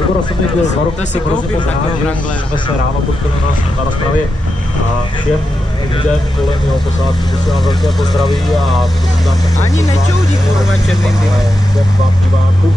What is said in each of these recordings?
Igor jsem byl dva roky, jsem hrozně moc rád, že jsme se ráno potkali na, na rozpravě a všem lidem kolem jeho posádky posílám velké pozdraví a posílám také Ani nečoudí, kurva, černým dymem. všem vám divákům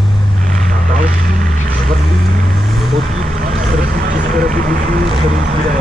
na další čtvrtý podnik srpní České republiky, který bude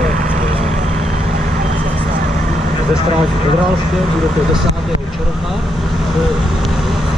ve stráži ve Vrálské, bude to 10. června,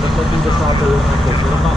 zakladní 10. června,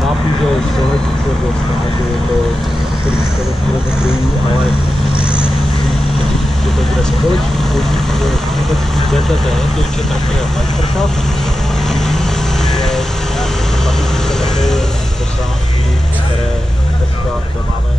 chápu, že do stráže, je to 40 km, ale že to bude společný tady se také posádky, které to máme,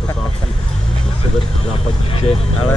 posádky, západní Čech, Ale